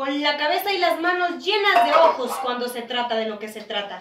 con la cabeza y las manos llenas de ojos cuando se trata de lo que se trata.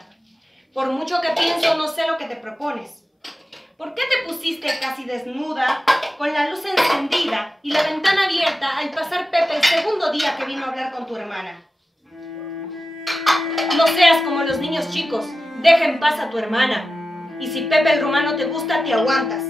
Por mucho que pienso, no sé lo que te propones. ¿Por qué te pusiste casi desnuda, con la luz encendida y la ventana abierta al pasar Pepe el segundo día que vino a hablar con tu hermana? No seas como los niños chicos, deja en paz a tu hermana. Y si Pepe el rumano te gusta, te aguantas.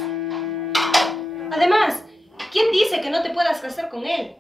Además, ¿quién dice que no te puedas casar con él?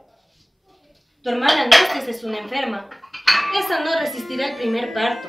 Tu hermana Angustia es una enferma. Esa no resistirá el primer parto.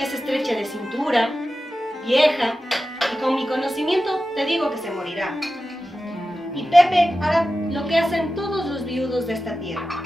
Es estrecha de cintura, vieja, y con mi conocimiento te digo que se morirá. Y Pepe hará lo que hacen todos los viudos de esta tierra.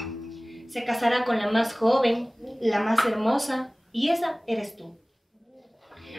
Se casará con la más joven, la más hermosa, y esa eres tú.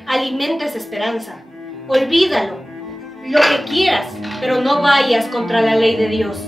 Alimenta esa esperanza. Olvídalo. Lo que quieras, pero no vayas contra la ley de Dios.